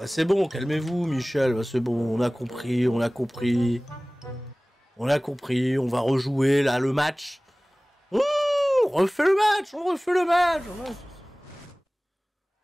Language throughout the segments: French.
Bah, c'est bon, calmez-vous, Michel. Bah, c'est bon, on a compris, on a compris. On a compris, on va rejouer là le match. Mmh, on refait le match, on refait le match.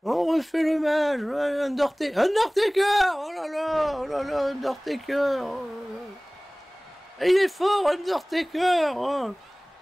On refait le match. Undertaker, Undertaker Oh là là, oh là là, Undertaker oh Il est fort, Undertaker hein.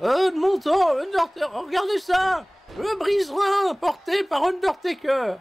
euh, De mon temps, Undertaker Regardez ça Le brise-rein porté par Undertaker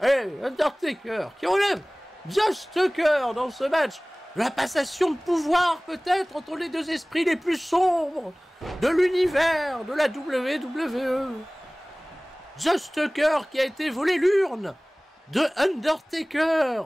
Hey, Undertaker, qui relève Just Tucker dans ce match. La passation de pouvoir, peut-être, entre les deux esprits les plus sombres de l'univers de la WWE. Just Tucker qui a été volé l'urne de Undertaker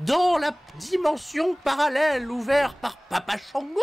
dans la dimension parallèle ouverte par Papa Shango.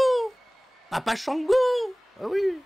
Papa Shango, ah oui,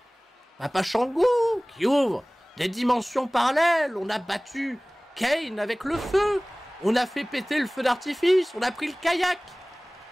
Papa Shango qui ouvre des dimensions parallèles. On a battu Kane avec le feu. On a fait péter le feu d'artifice. On a pris le kayak.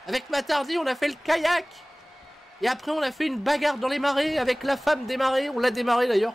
Avec Matardi, on a fait le kayak. Et après, on a fait une bagarre dans les marais avec la femme des marais. On l'a démarré d'ailleurs.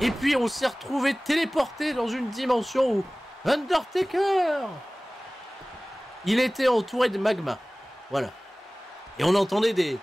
Et puis, on s'est retrouvé téléporté dans une dimension où Undertaker Il était entouré de magma. Voilà. Et on entendait des,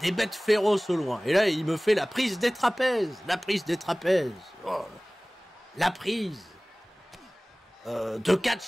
des bêtes féroces au loin. Et là, il me fait la prise des trapèzes. La prise des trapèzes. Oh la prise euh, de catch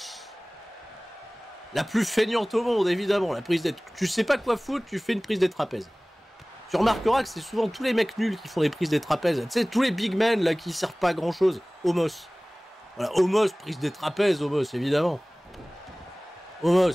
la plus feignante au monde, évidemment. La prise des... Tu sais pas quoi foutre, tu fais une prise des trapèzes. Tu remarqueras que c'est souvent tous les mecs nuls qui font des prises des trapèzes. Tu sais, tous les big men là qui servent pas à grand chose. Homos. Voilà, Homos, prise des trapèzes, Homos, évidemment. Homos.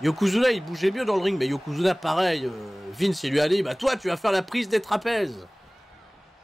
Yokozuna, il bougeait mieux dans le ring, mais Yokozuna, pareil. Euh, Vince, il lui a dit, bah toi, tu vas faire la prise des trapèzes.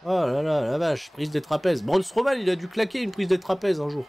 Oh là là, la vache, prise des trapèzes. Braun Strowman, il a dû claquer une prise des trapèzes un jour.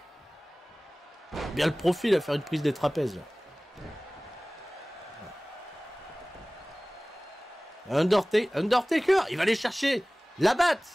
Bien le profil à faire une prise des trapèzes. Undertaker, Undertaker, il va aller chercher la batte.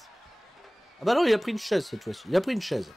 Ah bah non, il a pris une chaise cette fois-ci. Il a pris une chaise.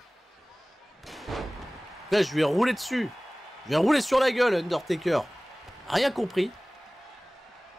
Là, je lui ai roulé dessus. Je lui ai roulé sur la gueule, Undertaker. Rien compris.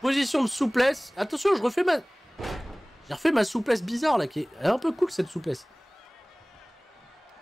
Position de souplesse. Attention, je refais ma... J'ai refait ma souplesse bizarre là, qui est... Un peu cool cette souplesse.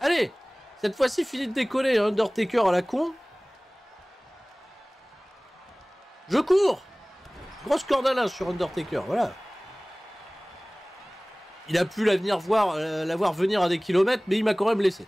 Allez Cette fois-ci, fini de décoller, hein, Undertaker à la con. Je cours Grosse corde sur Undertaker, voilà. Il a pu la, venir voir, euh, la voir venir à des kilomètres, mais il m'a quand même laissé.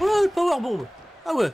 Oh, le powerbomb Ah ouais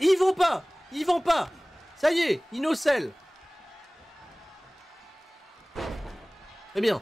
Ils vont pas Ils vont pas Ça y est, Innocel Très bien.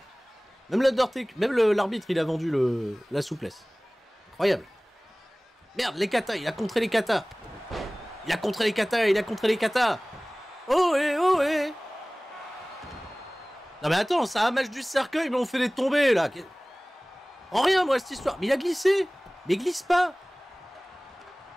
Même même l'arbitre, il a vendu la souplesse. Incroyable. Merde, les katas, il a contré les katas. Il a contré les katas, il a contré les katas. Oh et oh et Non mais attends, ça a un match du cercueil, mais on fait les tombées là. En rien moi cette histoire. Mais il a glissé. Mais glisse pas.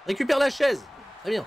Récupère la chaise. Très bien.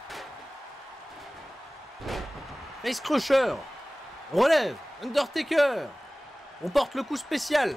Face Crusher. relève. Undertaker. On porte le coup spécial.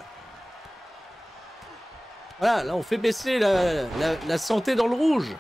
Voilà, là on fait baisser la, santé dans le rouge.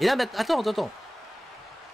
Et là, maintenant, attends, attends.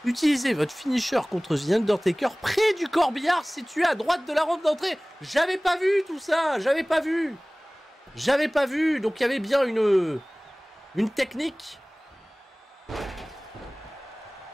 Utilisez votre finisher contre The Undertaker près du corbillard situé à droite de la rampe d'entrée. J'avais pas vu tout ça, j'avais pas vu. J'avais pas vu, donc il y avait bien une, une technique.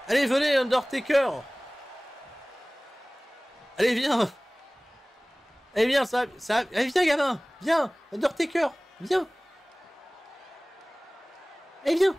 Allez, venez, Undertaker. Allez, viens. Eh bien, ça, ça... Allez, viens, gamin Viens Undertaker Viens. Eh, viens.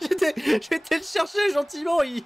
J'étais le chercher gentiment, il...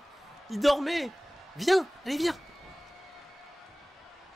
il dormait. Viens Allez, viens.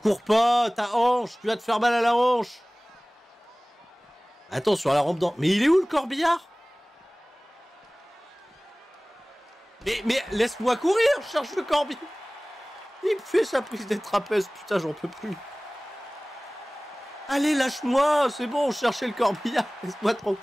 Cours pas, ta hanche Tu vas te faire mal à la hanche. Attends, sur la rampe dans... Mais il est où le corbillard? Mais, mais laisse-moi courir, cherche le corbillard. Il fait sa prise des trapèzes, putain, j'en peux plus Allez, lâche-moi, c'est bon, chercher le corbillard, laisse-moi trop.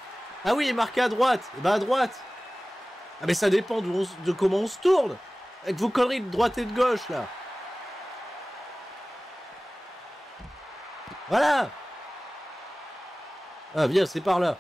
Ah oui, il est marqué à droite. Eh ben à droite. Ah mais ça dépend de, comment on se tourne. Avec vos conneries de droite et de gauche, là. Voilà Ah, viens, c'est par là.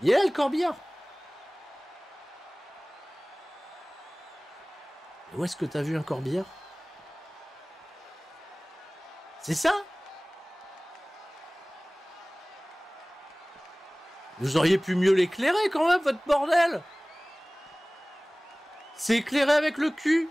Il est le corbillard Où est-ce que t'as vu un corbillard? C'est ça. Vous auriez pu mieux l'éclairer quand même, votre bordel. C'est éclairé avec le cul.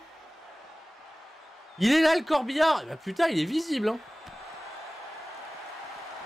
Il est là, le corbillard. Bah putain, il est visible, hein.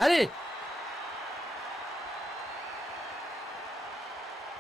Allez.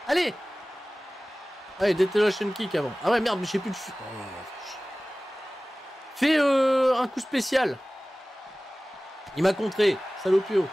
Allez. Allez, detonation kick avant. Ah ouais, merde, mais j'ai plus de... Oh, Fais euh, un coup spécial. Il m'a contré, salopio.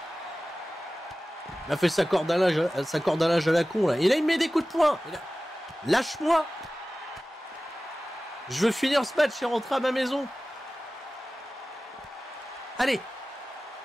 Il a fait sa corde à l'âge, sa corde à l'âge à la con là. Et là il met des coups de poing. Lâche-moi. Je veux finir ce match et rentrer à ma maison. Allez.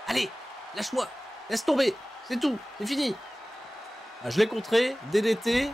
Allez. Lâche-moi. Laisse tomber. C'est tout. C'est fini. Ah, je l'ai contré. DDT.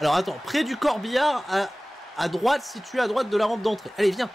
Alors attends. Près du corbillard à, à droite, situé à droite de la rampe d'entrée. Allez, viens.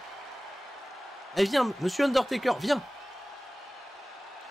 Allez, viens, monsieur Undertaker, viens.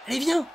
Allez, viens.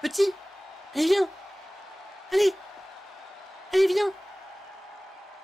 Petit, allez, viens. Allez. Allez, viens.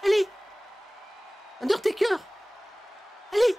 Allez. Undertaker. Allez.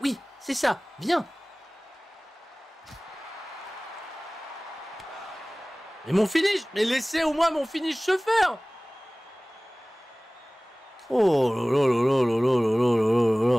Oui, c'est ça. Viens. Mais mon finish Mais laissez au moins mon finish se faire Oh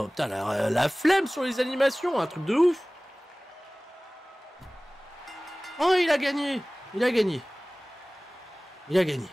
Putain, la, la flemme sur les animations, un truc de ouf Oh, il a gagné Il a gagné Il a gagné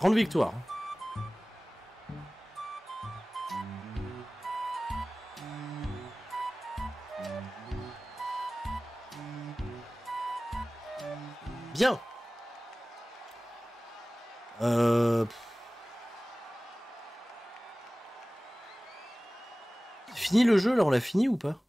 Grande victoire. Le jeu là, on l'a fini ou pas?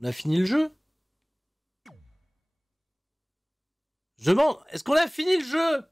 On a fini le jeu? Je demande, est-ce qu'on a fini le jeu?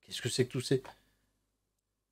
Qu'est-ce que c'est que tout ces...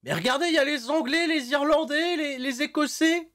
Mais regardez, il y a les Anglais, les Irlandais, les, Écossais.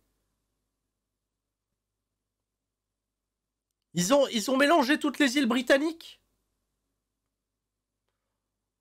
Ils ont, ils ont mélangé toutes les îles britanniques.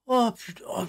Oh putain. Oh,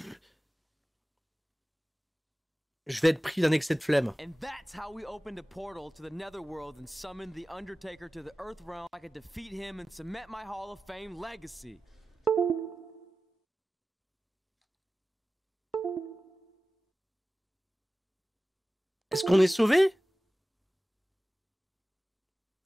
je vais être pris d'un excès de flemme. And that's how we opened a portal to the Netherworld and summoned the Undertaker to the Earth realm. I could defeat him and cement my Hall of Fame legacy. Est-ce qu'on est sauvé?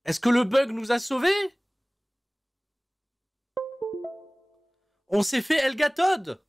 Est-ce que le bug nous a sauvés? On s'est fait Elgatod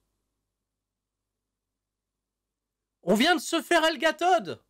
On vient de se faire Elgatod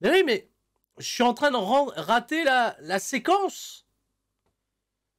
Mais oui, mais je suis en train de rater la, la séquence.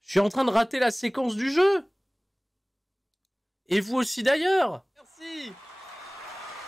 Je suis en train de rater la séquence du jeu. Et vous aussi d'ailleurs. Merci.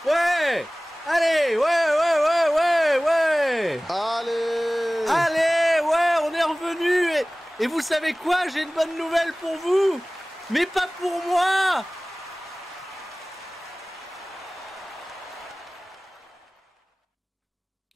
Ouais. Allez, ouais, ouais, ouais, ouais, ouais. Allez. Allez, ouais, on est revenu. Et, et vous savez quoi? J'ai une bonne nouvelle pour vous. Mais pas pour moi.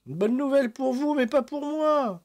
Une bonne nouvelle pour vous, mais pas pour moi.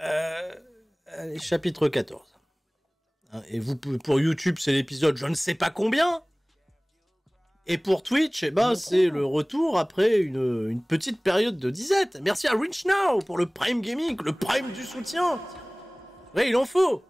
Euh, allez, chapitre 14. Hein, et vous, pour YouTube, c'est l'épisode je ne sais pas combien. Et pour Twitch, eh ben, c'est le retour après une, une, petite période de disette. Merci à Rich Now pour le Prime Gaming, le Prime du soutien. Oui, il en faut.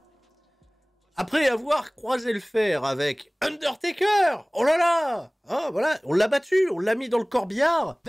Après avoir croisé le fer avec Undertaker, oh là là, ah voilà, on l'a battu, on l'a mis dans le corbillard.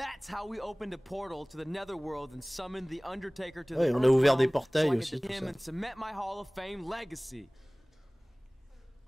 Ouais, on a ouvert des portails aussi. Tout ça.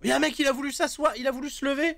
Il y a un mec, il a voulu s'asseoir, il a voulu se lever.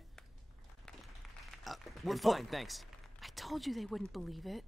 Uh, we're fine, thanks. I told you they wouldn't believe it.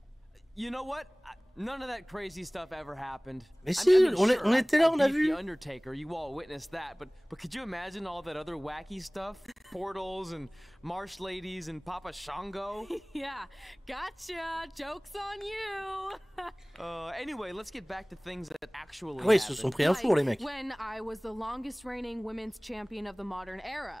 You know what? None of that crazy stuff ever happened. Mais si, I mean, on, sure, on était là, on a vu. The Undertaker, you all witnessed that, but but could you imagine all that other wacky stuff? Portals and marsh ladies and Papa Shango? yeah, gotcha. Jokes on you. uh, anyway, let's get back to things that actually. Ah ouais, ils se sont pris un four, les mecs. When I was the longest reigning women's champion of the modern era.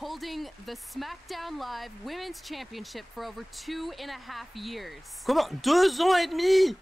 Holding the SmackDown Live Women's Championship for over two and a half years. Comment? Deux ans et demi?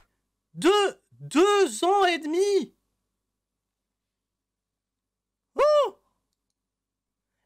Deux Deux ans et demi? Oh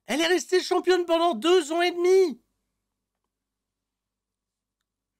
Elle est restée championne pendant deux ans et demi.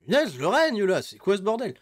Yes, le règne là, c'est quoi ce bordel?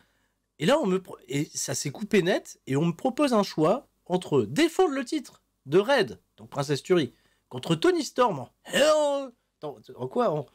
Et là, on me pro- et ça s'est coupé net, et on me propose un choix entre défendre le titre de Red, donc Princesse Turie, contre Tony Storm en en quoi en-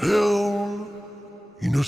Hell in.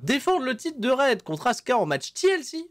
Défendre le titre de Red contre Asuka en match TLC.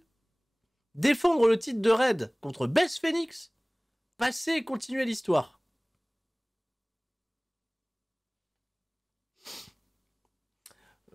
Défendre le titre de Red contre Beth Phoenix. Passer et continuer l'histoire.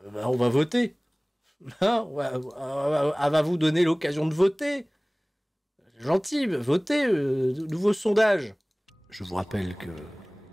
Euh, bah, on va voter. Elle va vous donner l'occasion de voter. Gentil, votez. euh, nouveau sondage. Je vous rappelle que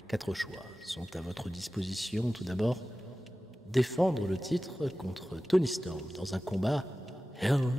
quatre choix sont à votre disposition. Tout d'abord, défendre le titre contre Tony Storm dans un combat Hell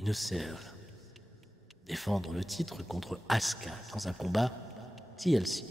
in a Cell. Défendre le titre contre Asuka dans un combat TLC.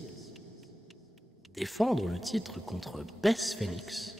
Défendre le titre contre Beth Phoenix.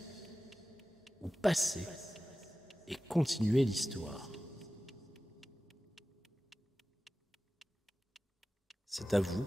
Ou passer et continuer l'histoire. C'est à vous.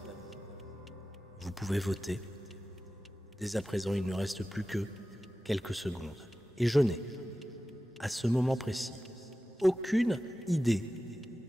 Vous pouvez voter. Dès à présent, il ne reste plus que quelques secondes. Et je n'ai, à ce moment précis, aucune idée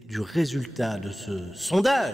du résultat de ce sondage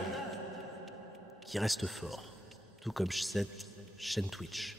qui reste fort, tout comme cette chaîne Twitch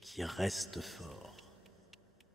qui reste fort.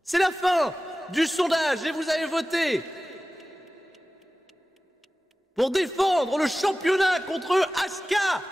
C'est la fin du sondage et vous avez voté pour défendre le championnat contre Asuka.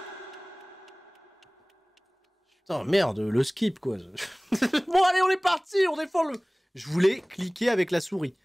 Putain, merde, le skip quoi. bon, allez, on est parti, on défend le. Je voulais cliquer avec la souris.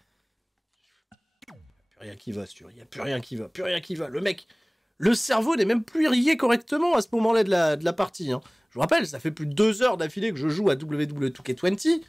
Plus rien qui va, il n'y a plus rien qui va, plus rien qui va. Le mec, le cerveau n'est même plus irrigué correctement à ce moment-là de la, partie. hein. Je vous rappelle, ça fait plus de deux heures d'affilée que je joue à WWE 2K20.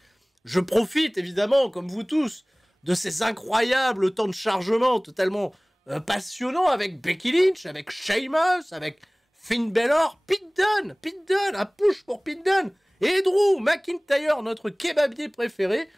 Je profite évidemment, comme vous tous, de ces incroyables temps de chargement totalement euh, passionnants avec Becky Lynch, avec Sheamus, avec Finn Balor, Pete Dunne, Pete Dunne, un push pour Pete Dunne, et Drew McIntyre, notre kebabier préféré.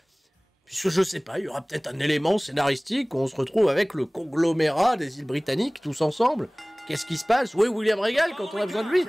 Puisque je sais pas, il y aura peut-être un élément scénaristique où on se retrouve avec le conglomérat des îles britanniques, tous ensemble. Qu'est-ce qui se passe? Oui, William Regal, quand on a besoin de lui?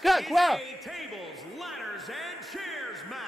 Quoi, quoi?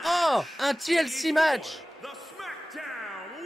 Oh, un TLC match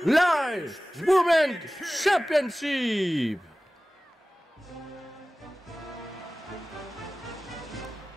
Live Women Championship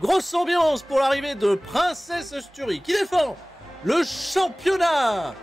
Grosse ambiance pour l'arrivée de Princesse Sturie qui défend le championnat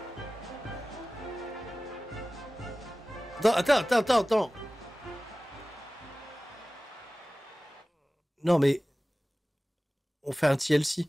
Attends, attends, attends, attends, attends. Non mais... On fait un TLC.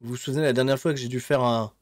Vous vous souvenez la dernière fois que j'ai dû faire un,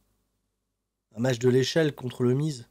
un match de l'échelle contre le Mise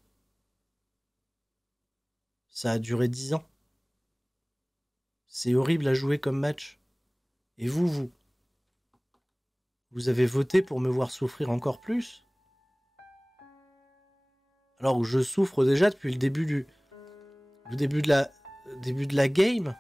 Ça a duré 10 ans. C'est horrible à jouer comme match. Et vous, vous? Vous avez voté pour me voir souffrir encore plus? Alors que je souffre déjà depuis le début du... Le début de la... début de la game.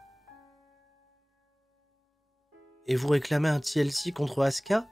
Et vous réclamez un TLC contre Asuka?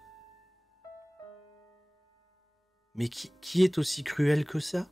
Mais qui, qui est aussi cruel que ça?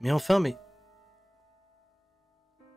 Mais enfin, mais...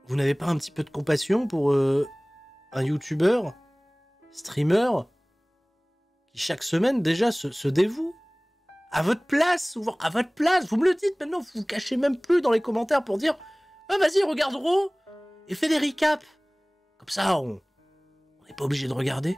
Vous n'avez pas un petit peu de compassion pour euh, un youtubeur, streamer, qui chaque semaine déjà se, dévoue à votre place, souvent à votre place, vous me le dites maintenant, vous vous cachez même plus dans les commentaires pour dire Ah vas-y, regarde Raw et fais des recaps. Comme ça, on n'est pas obligé de regarder.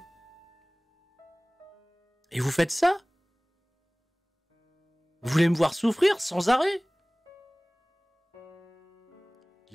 Et vous faites ça? Vous voulez me voir souffrir sans arrêt?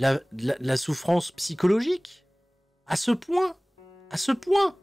La, souffrance psychologique À ce point À ce point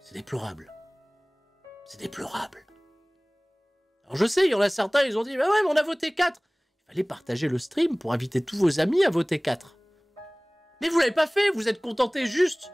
C'est déplorable. C'est déplorable. Alors je sais, il y en a certains, ils ont dit, bah ouais, mais on a voté 4. Il fallait partager le stream pour inviter tous vos amis à voter 4. Mais vous l'avez pas fait, vous êtes contenté juste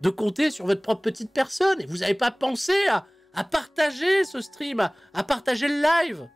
de compter sur votre propre petite personne et vous n'avez pas pensé à, partager ce stream, à partager le live.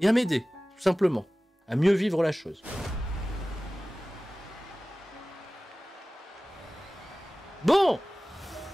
Et à m'aider, tout simplement, à mieux vivre la chose. Bon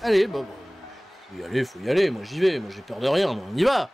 Allez, bon, bon. Faut y aller, faut y aller. Moi, j'y vais. Moi, j'ai peur de rien. On y va.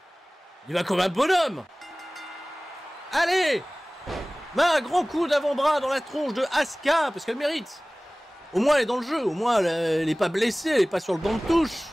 On y va comme un bonhomme. Allez Bah, un grand coup d'avant-bras dans la tronche de Asuka, parce qu'elle mérite. Au moins, elle est dans le jeu. Au moins, elle, elle est pas blessée. Elle est pas sur le banc de touche.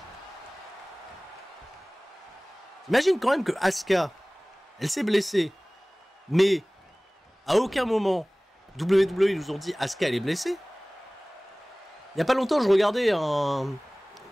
Imagine quand même que Asuka, elle s'est blessée. Mais, à aucun moment, WWE nous ont dit Asuka, elle est blessée. Il y a pas longtemps, je regardais un...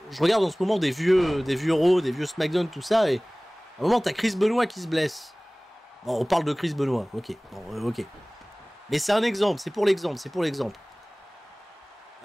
Je regarde en ce moment des vieux, des vieux Raw, des vieux SmackDown, tout ça, et à un moment, t'as Chris Benoit qui se blesse. On parle de Chris Benoit, ok, euh, ok. Mais c'est un exemple, c'est pour l'exemple, c'est pour l'exemple.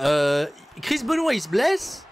Euh, Chris Benoit, il se blesse,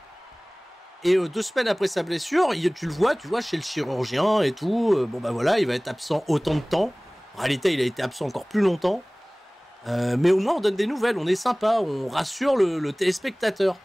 et euh, deux semaines après sa blessure, tu le vois, tu vois, chez le chirurgien et tout, bon bah voilà, il va être absent autant de temps. En réalité, il a été absent encore plus longtemps. Euh, mais au moins, on donne des nouvelles, on est sympa, on rassure le, téléspectateur.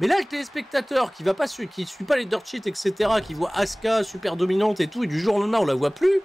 Mais là, le téléspectateur qui qui suit pas les dirt sheets, etc., qui voit Asuka super dominante et tout, et du jour au lendemain, on la voit plus,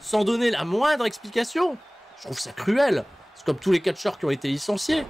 sans donner la moindre explication. Je trouve ça cruel. C'est comme tous les catcheurs qui ont été licenciés.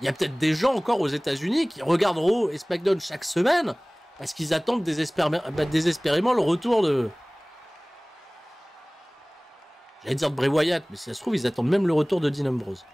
Il y a peut-être des gens encore aux États-Unis qui regardent Raw et SmackDown chaque semaine parce qu'ils attendent désespérément le retour de. J'allais dire de Bray Wyatt, mais si ça se trouve, ils attendent même le retour de Dean Ambrose.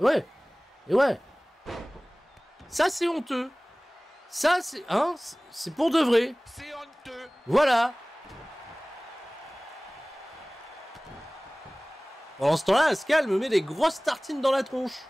Ouais, et ouais. Ça, c'est honteux. Ça, c'est. Hein c'est- pour de vrai. C'est honteux. Voilà. Pendant ce temps-là, elle me met des grosses tartines dans la tronche.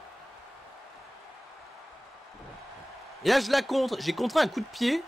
Et là, je la contre. J'ai contré un coup de pied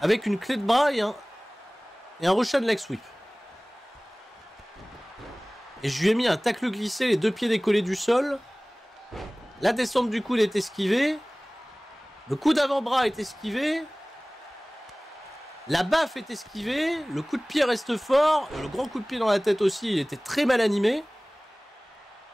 avec une clé de bras et un, et un Russian leg sweep. Et je lui ai mis un tacle glissé, les deux pieds décollés du sol. La descente du coude est esquivée. Le coup d'avant-bras est esquivé. La baffe est esquivée, le coup de pied reste fort, le grand coup de pied dans la tête aussi, il était très mal animé.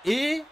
Et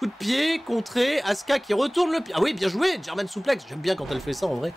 coup de pied contré, Asuka qui retourne le pied. Ah oui, bien joué, German Suplex, j'aime bien quand elle fait ça en vrai.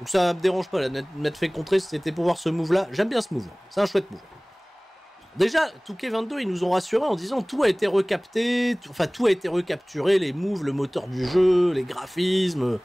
Donc ça me dérange pas, net- m'être fait contrer, c'était pour voir ce move là. J'aime bien ce move, c'est un chouette move. Déjà, Touquet 22, ils nous ont rassuré en disant tout a été recapté, tout- enfin tout a été recapturé, les moves, le moteur du jeu, les graphismes.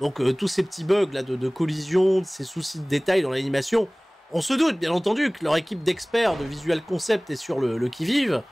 Donc euh, tous ces petits bugs là de, de collision, ces soucis de détail dans l'animation, on se doute bien entendu que leur équipe d'experts de visual concept est sur le, le qui-vive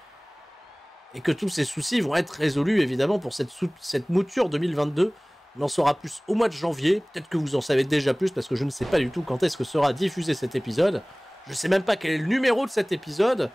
et que tous ces soucis vont être résolus évidemment pour cette, cette mouture 2022. On en saura plus au mois de janvier, peut-être que vous en savez déjà plus parce que je ne sais pas du tout quand est-ce que sera diffusé cet épisode. Je ne sais même pas quel est le numéro de cet épisode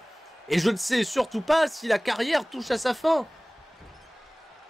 et je ne sais surtout pas si la carrière touche à sa fin.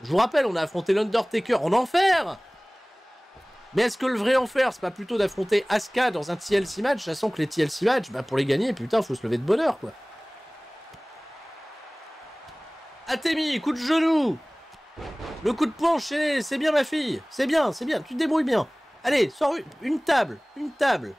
Je vous rappelle, on a affronté l'Undertaker en enfer mais est-ce que le vrai enfer, c'est pas plutôt d'affronter Asuka dans un TLC match, sachant que les TLC match, bah pour les gagner, putain, faut se lever de bonheur, quoi. Atemi, coup de genou Le coup de poing c'est bien ma fille, c'est bien, c'est bien, tu te débrouilles bien. Allez, sors une table, une table.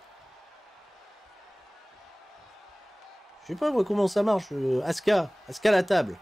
Je sais pas comment ça marche, euh, Asuka, Asuka la table.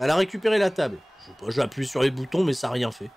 Elle a récupéré la table. Je sais pas, j'appuie sur les boutons, mais ça n'a rien fait.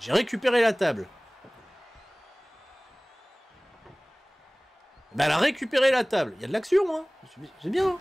J'ai récupéré la table. Ben, elle a récupéré la table. Il y a de l'action, hein. C'est- bien. hein.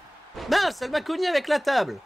Mince, elle m'a cogné avec la table.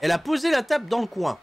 Elle a posé la table dans le coin.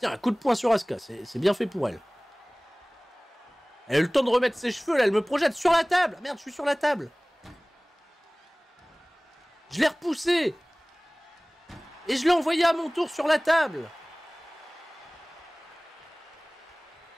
Tiens, un coup de poing sur Asuka. C'est bien fait pour elle. Elle a eu le temps de remettre ses cheveux, là, elle me projette sur la table. Ah, Merde, je suis sur la table. Je l'ai repoussé. Et je l'ai envoyé à mon tour sur la table.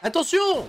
Attention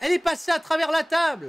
Elle est passée à travers la table.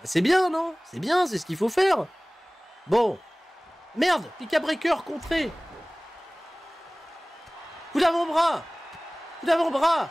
Bah, C'est bien, non? C'est bien, c'est ce qu'il faut faire. Bon. Merde, Pika Breaker contré. Coup d'avant-bras. Coup d'avant-bras.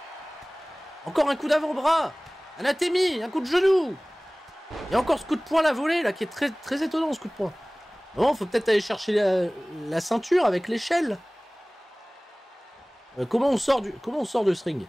Encore un coup d'avant-bras. Anatémie, un coup de genou. Et encore ce coup de poing la volée là qui est très très étonnant ce coup de poing. Bon, faut peut-être aller chercher la, ceinture avec l'échelle. Euh, comment on sort comment on sort de ce ring?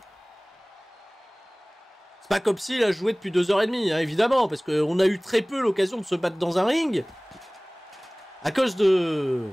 C'est pas comme s'il a joué depuis deux heures et demie, hein, évidemment, parce qu'on a eu très peu l'occasion de se battre dans un ring à cause de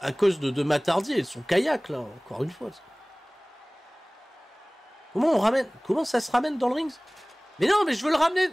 à cause de, de Matardi et de son kayak là, encore une fois. Comment on ramène Comment ça se ramène dans le ring Mais non, mais je veux le ramener!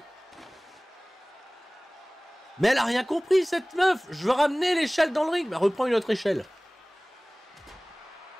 Mais elle a rien compris, cette meuf! Je veux ramener l'échelle dans le ring. Bah, reprends une autre échelle.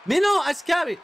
Mais non, Asuka, mais...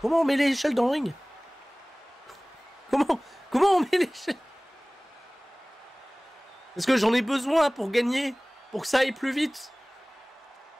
Comment on met l'échelle dans le ring? Comment Comment on met l'échelle? Est-ce que j'en ai besoin pour gagner Pour que ça aille plus vite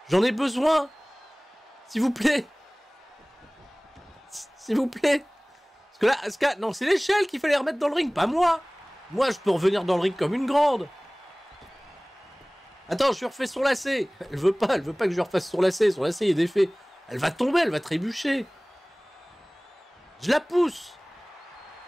J'en ai besoin. S'il vous plaît. S'il vous plaît. Parce que là, Asuka... Non, c'est l'échelle qu'il fallait remettre dans le ring, pas moi. Moi, je peux revenir dans le ring comme une grande. Attends, je lui refais son lacet. Elle veut pas, elle veut pas que je lui refasse son lacet, son lacet est défait. Elle va tomber, elle va trébucher. Je la pousse.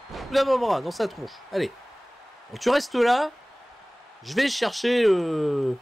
Coup mon bras, dans sa tronche. Allez. Bon, tu restes là. Je vais chercher... Euh...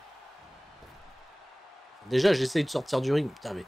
Déjà, j'essaye de sortir du ring. Putain, mais...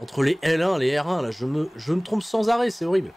Entre les L1, les R1, là, je me, je me trompe sans arrêt, c'est horrible.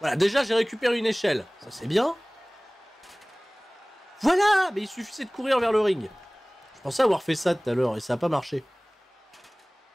Voilà, déjà, j'ai récupéré une échelle. Ça, c'est bien. Voilà Mais il suffisait de courir vers le ring. Je pensais avoir fait ça tout à l'heure, et ça n'a pas marché.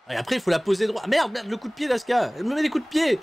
Et après, il faut la poser droit. Merde, merde, le coup de pied d'Aska. Elle me met des coups de pied.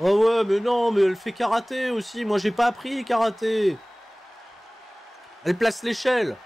Oh ouais, mais non, mais elle fait karaté aussi. Moi, j'ai pas appris karaté. Elle place l'échelle.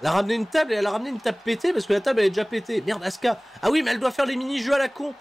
Elle a ramené une table et elle a ramené une table pétée parce que la table elle est déjà pétée. Merde, Aska. Ah oui, mais elle doit faire les mini-jeux à la con.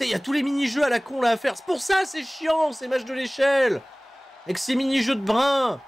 Il y a tous les mini-jeux à la con là à faire. C'est pour ça, c'est chiant, ces matchs de l'échelle. Avec ces mini-jeux de brin.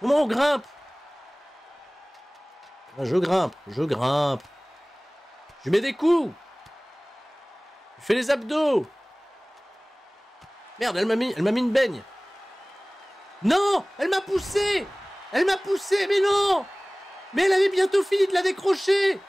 Comment on grimpe? Ah, Je grimpe, je grimpe. Je mets des coups. Je fais les abdos. Merde, elle m'a mis, mis une baigne. Non Elle m'a poussé. Elle m'a poussé, mais non. Mais elle avait bientôt fini de la décrocher.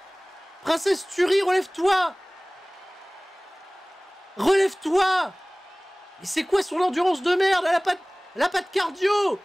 Princesse Turi, relève-toi. Relève-toi. Mais c'est quoi son endurance de merde? Elle a pas, elle a pas de cardio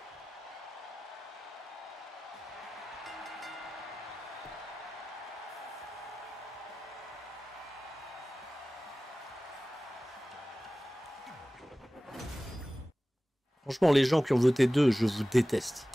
Franchement, les gens qui ont voté 2, je vous déteste.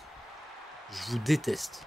Je vous déteste.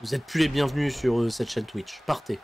Vous êtes plus les bienvenus sur euh, cette chaîne Twitch. Partez.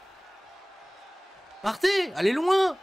Partez Allez loin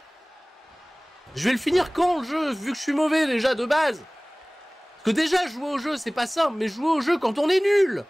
Je vais le finir quand le jeu? Vu que je suis mauvais déjà de base. Parce que déjà jouer au jeu c'est pas simple, mais jouer au jeu quand on est nul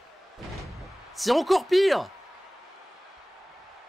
C'est encore pire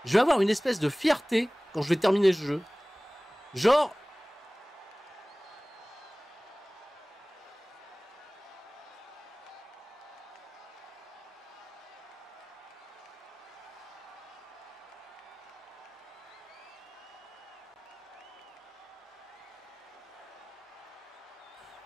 Je vais avoir une espèce de fierté quand je vais terminer ce jeu. Genre,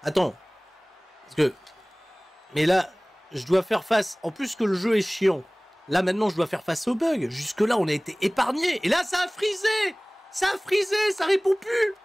Attends. Parce que... Mais là, je dois faire face... En plus que le jeu est chiant. Là, maintenant, je dois faire face au bug. Jusque-là, on a été épargné. Et là, ça a frisé Ça a frisé Ça répond plus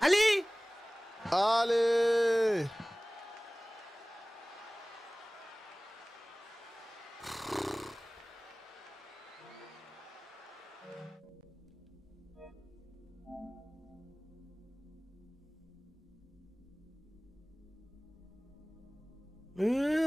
Allez Allez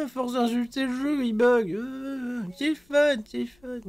Euh, force d'insulter le jeu, il bug. Euh, c'est fun, c'est fun.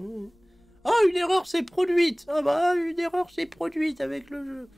Ah, une erreur s'est produite. Ah bah, une erreur s'est produite avec le jeu.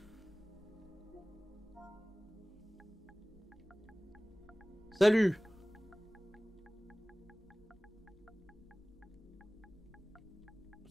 Salut.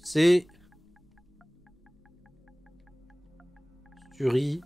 C'est... Sturi.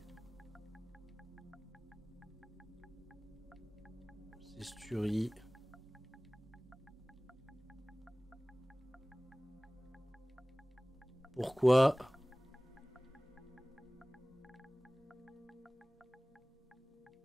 Pourquoi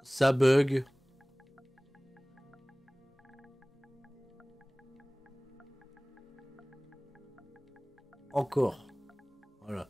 ça bug Encore? Voilà.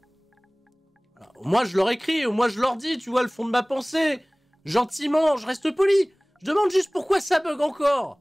Moi, je leur écris, moi, je leur dis, tu vois, le fond de ma pensée. Gentiment, je reste poli. Je demande juste pourquoi ça bug encore.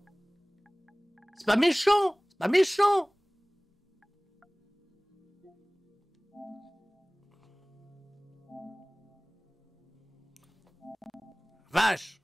C'est pas méchant. C'est pas méchant. Vache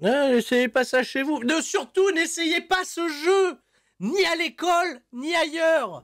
N'essayez pas ça chez vous. Surtout, n'essayez pas ce jeu Ni à l'école, ni ailleurs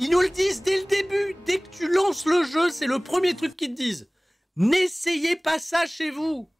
Ils nous le disent dès le début. Dès que tu lances le jeu, c'est le premier truc qu'ils te disent. N'essayez pas ça chez vous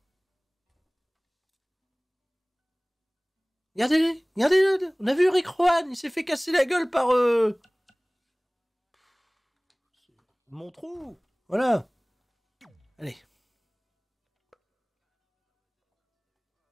Regardez, regardez, on a vu Rick Rowan, il s'est fait casser la gueule par... Euh... Mon trou Voilà. Allez.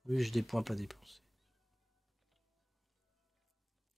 Oui, j'ai des points pas dépensés.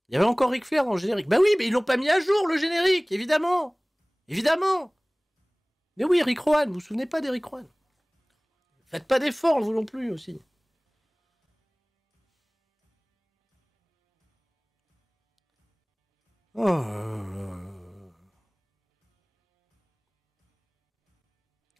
Il y avait encore Ric Flair dans le générique. Bah oui, mais ils l'ont pas mis à jour le générique, évidemment. Évidemment. Mais oui, Rick Rowan, vous vous souvenez pas d'Eric Rowan Faites pas d'efforts, vous non plus aussi. Oh.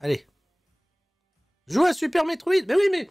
Allez. Joue à Super Metroid. Mais oui, mais...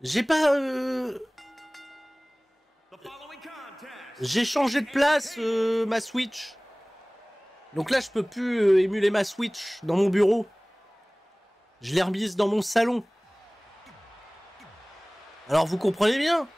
J'ai pas... Euh... J'ai changé de place euh, ma Switch. Donc là, je peux plus euh, émuler ma Switch dans mon bureau. Je l'ai dans mon salon. Alors vous comprenez bien?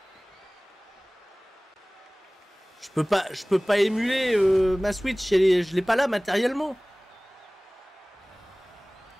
Je peux pas, je peux pas émuler euh, ma Switch, je l'ai pas là matériellement.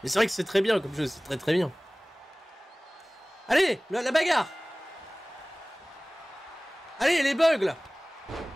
Mais c'est vrai que c'est très bien comme jeu, c'est très très bien. Allez, la, bagarre Allez, les bugs là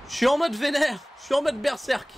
Je suis en mode vénère, je suis en mode berserk.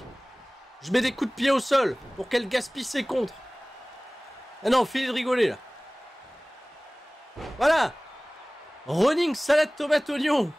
Je mets des coups de pied au sol pour qu'elle gaspille ses contre. Ah non, fini de rigoler là. Voilà Running salade tomate oignon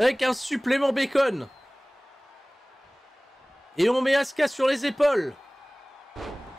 Avec un supplément bacon. Et on met Aska sur les épaules.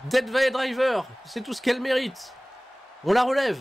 Dead Valley Driver, c'est tout ce qu'elle mérite. On la relève.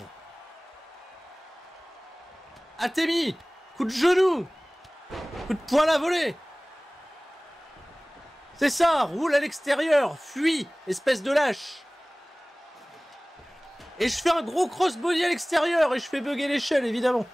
Atemi Coup de genou Coup de poing à la volée C'est ça Roule à l'extérieur Fuis Espèce de lâche Et je fais un gros crossbody à l'extérieur et je fais bugger l'échelle, évidemment.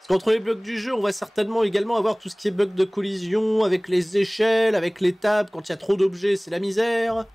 Parce qu'entre les blocs du jeu, on va certainement également avoir tout ce qui est bug de collision, avec les échelles, avec les tables, quand il y a trop d'objets, c'est la misère.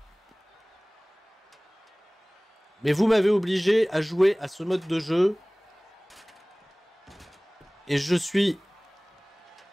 Mais vous m'avez obligé à jouer à ce mode de jeu et je suis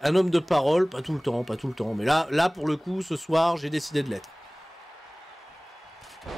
un homme de parole, pas tout le temps, pas tout le temps, mais là, là pour le coup, ce soir, j'ai décidé de l'être.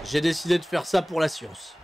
J'ai décidé de faire ça pour la science.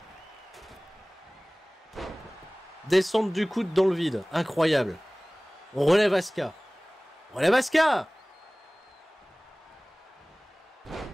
Descendre du coude dans le vide, incroyable. On relève Aska. Relève Aska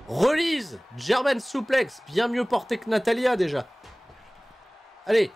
Relise German Suplex, bien mieux porté que Natalia déjà. Allez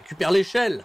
Récupère l'échelle.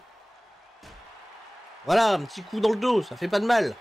Voilà, un petit coup dans le dos, ça fait pas de mal.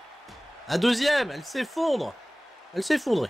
Un deuxième, elle s'effondre. Elle s'effondre.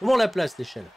Comment on la place, l'échelle?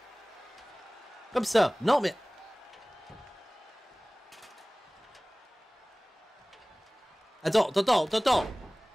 Comme ça. Non, mais... Attends, attends, attends, attends.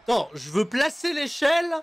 Attends, je veux placer l'échelle.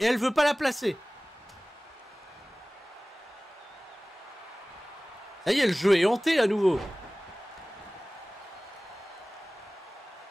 Et elle veut pas la placer. Ça y est, le jeu est hanté à nouveau.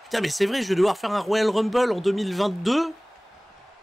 Putain, mais c'est vrai, je vais devoir faire un Royal Rumble en 2022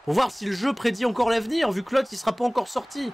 pour voir si le jeu prédit encore l'avenir, vu que l'autre, il sera pas encore sorti.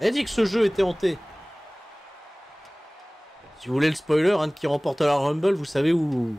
Elle dit que ce jeu était hanté. Si vous voulez le spoiler, hein, qui remporte la Rumble, vous savez où...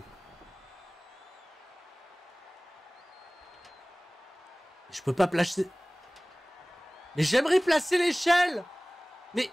Je peux pas placer... Mais j'aimerais placer l'échelle. Mais...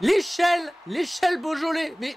L'échelle L'échelle Beaujolais Mais...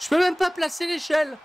Je peux même pas placer l'échelle.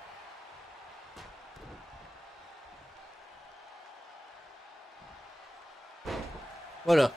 Voilà.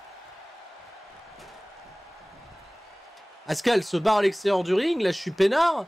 Ascal se barre à l'extérieur du ring. Là, je suis peinard?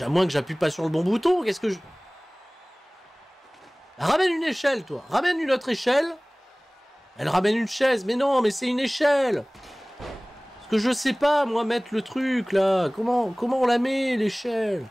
À moins que j'appuie pas sur le bon bouton. Qu'est-ce que je... Ramène une échelle, toi. Ramène une autre échelle. Elle ramène une chaise. Mais non, mais c'est une échelle. que je sais pas, moi, mettre le truc, là. Comment, comment on la met, l'échelle?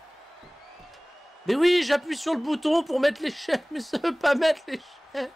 Mais oui, j'appuie sur le bouton pour mettre l'échelle, mais ça veut pas mettre l'échelle.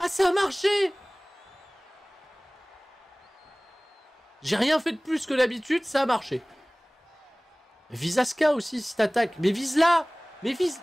Ah, ça a marché! J'ai rien fait de plus que d'habitude, ça a marché. Vise Aska aussi si t'attaques. Mais vise là! Mais vise...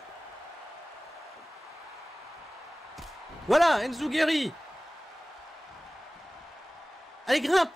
Voilà, Enzo Allez, grimpe!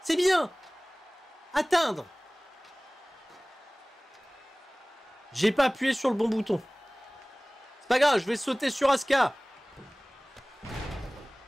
C'est bien! Atteindre J'ai pas appuyé sur le bon bouton. C'est pas grave, je vais sauter sur Aska.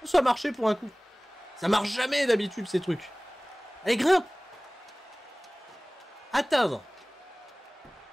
Ça a marché pour un coup. Ça marche jamais d'habitude ces trucs. Allez, grimpe Atteindre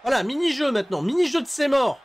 Voilà, mini-jeu maintenant. Mini-jeu de ses morts.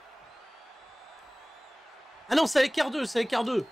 Ah non, c'est avec R2, c'est avec R2.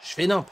Je fais nimp.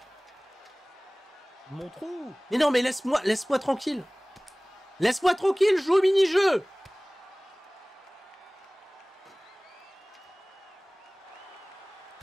Mon trou Mais non, mais laisse-moi laisse-moi tranquille. Laisse-moi tranquille, je joue au mini-jeu.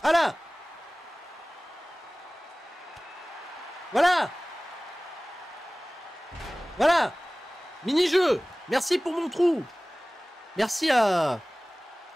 Voilà. Voilà. Voilà. Mini-jeu. Merci pour mon trou. Merci à...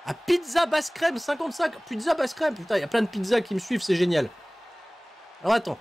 À Pizza Basse Crème 55 Pizza Basse Crème Putain, il y a plein de pizzas qui me suivent, c'est génial. Alors attends.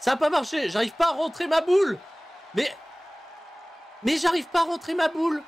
Ça a pas marché, j'arrive pas à rentrer ma boule. Mais... Mais j'arrive pas à rentrer ma boule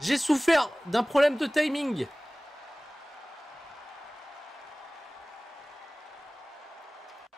J'ai souffert d'un problème de timing.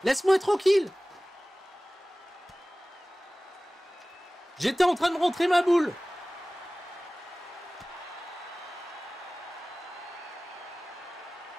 Laisse-moi tranquille. J'étais en train de rentrer ma boule.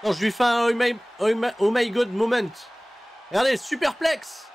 Non, je lui fais un oh my, oh my, oh my god moment. Regardez, superplex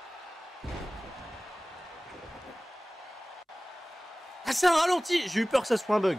Ah, c'est un ralenti J'ai eu peur que ça soit un bug.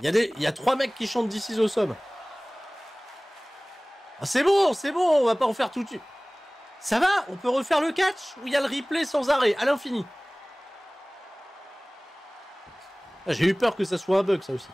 Il y, a des, y a trois mecs qui chantent d'ici au somme. Ah, c'est bon, c'est bon, on va pas en faire tout de suite. Ça va On peut refaire le catch Ou il y a le replay sans arrêt, à l'infini ah, J'ai eu peur que ça soit un bug, ça aussi.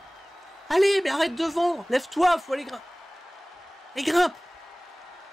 Allez, mais arrête devant Lève-toi, faut aller grimper Et grimpe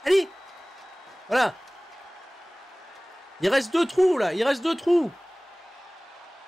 Allez Voilà Il reste deux trous, là. Il reste deux trous.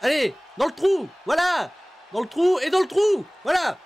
Allez Dans le trou. Voilà. Dans le trou et dans le trou. Voilà.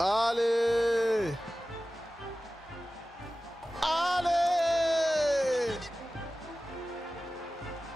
Allez. Allez.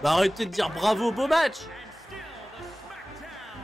Bah arrêtez de dire bravo, beau match.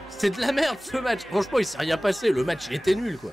C'est de la merde ce match. Franchement, il s'est rien passé, le match il était nul quoi.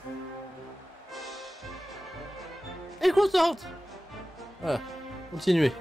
Voilà, continuez.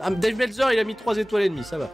Ah, Dave Meltzer, il a mis 3 étoiles et demie, ça va.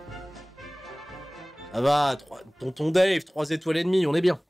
Ça va, 3... tonton Dave, 3 étoiles et demie, on est bien.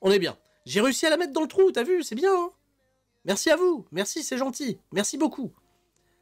On est bien. J'ai réussi à la mettre dans le trou, t'as vu C'est bien, hein Merci à vous. Merci, c'est gentil. Merci beaucoup.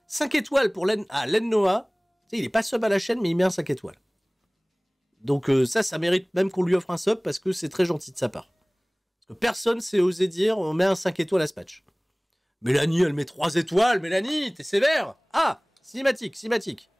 5 étoiles pour Len... Ah, Len Noah. Il est pas sub à la chaîne, mais il met un 5 étoiles. Donc euh, ça, ça mérite même qu'on lui offre un sub parce que c'est très gentil de sa part. Que personne s'est osé dire on met un 5 étoiles à ce match. Mélanie, elle met 3 étoiles. Mélanie, t'es sévère. Ah, cinématique, cinématique.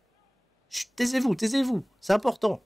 Taisez-vous, taisez-vous. C'est important.